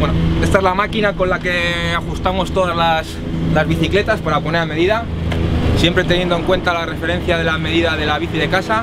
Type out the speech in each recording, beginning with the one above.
Bueno, esta es la máquina con la que ajustamos todas las, bicicletas para poner a medida, siempre teniendo en cuenta la referencia de la medida de la bici de casa.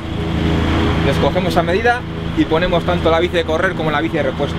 Les cogemos a medida y ponemos tanto la bici de correr como la bici de repuesto.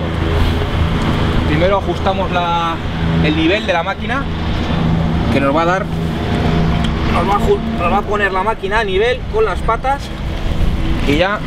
Primero ajustamos el nivel de la máquina que nos va a dar, nos va a, nos va a poner la máquina a nivel con las patas y ya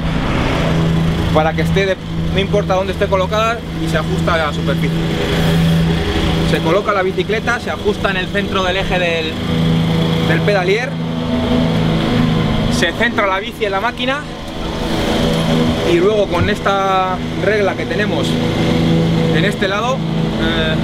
para que esté, de- no importa dónde esté colocada y se ajusta a la superficie. Se coloca la bicicleta, se ajusta en el centro del eje del, pedalier, se centra la bici en la máquina y luego con esta regla que tenemos en este lado eh,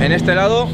en este lado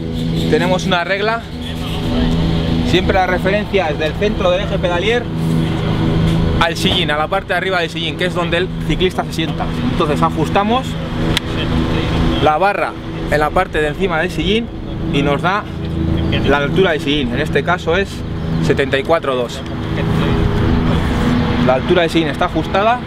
tenemos una regla siempre la referencia es del centro del eje pedalier al sillín, a la parte de arriba del sillín, que es donde el ciclista se sienta. Entonces ajustamos la barra en la parte de encima del sillín y nos da la altura del sillín. En este caso es 74,2. La altura del sillín está ajustada.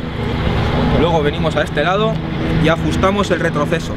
Luego venimos a este lado y ajustamos el retroceso,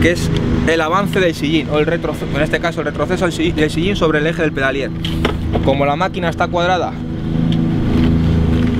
que es el avance del sillín, o el retroceso, en este caso el retroceso del si- del sillín sobre el eje del pedalier. Como la máquina está cuadrada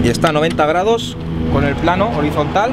y está a 90 grados con el plano horizontal,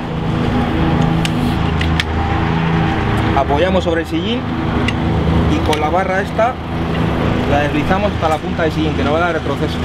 apoyamos sobre el sillín y con la barra esta la deslizamos hasta la punta del sillín, que no va a dar retroceso.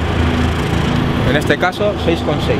En este caso 6,6.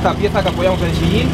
Esta pieza que apoyamos en el sillín,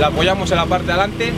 la apoyamos en la parte de adelante,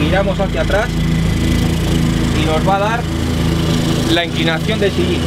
giramos hacia atrás y nos va a dar la inclinación del sillín,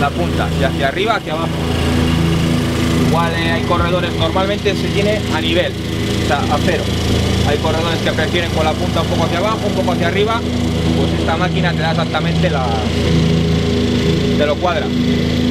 la punta, y hacia arriba, hacia abajo. Igual eh, hay corredores, normalmente se tiene a nivel, o sea, a cero. Hay corredores que prefieren con la punta un poco hacia abajo, un poco hacia arriba, pues esta máquina te da exactamente la... te lo cuadra.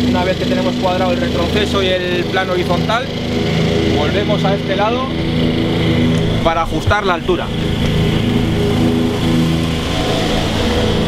Una vez que tenemos cuadrado el retroceso y el plano horizontal, volvemos a este lado para ajustar la altura.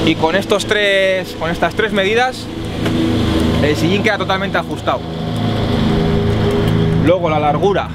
Y con estos tres, con estas tres medidas, el sillín queda totalmente ajustado. Luego la largura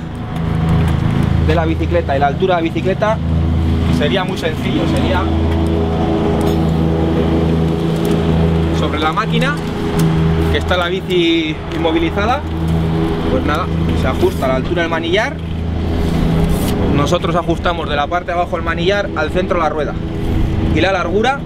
de la bicicleta y la altura de la bicicleta sería muy sencillo, sería la máquina que está la bici inmovilizada, pues nada, se ajusta a la altura del manillar. Nosotros ajustamos de la parte de abajo del manillar al centro de la rueda. Y la largura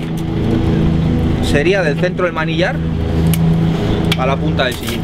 sería del centro del manillar a la punta del sillín.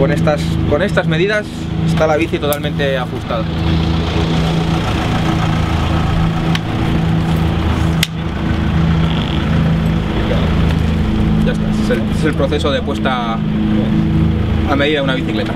Con estas, con estas medidas está la bici totalmente ajustada. Ya está, ese es el, proceso de puesta a medida de una bicicleta.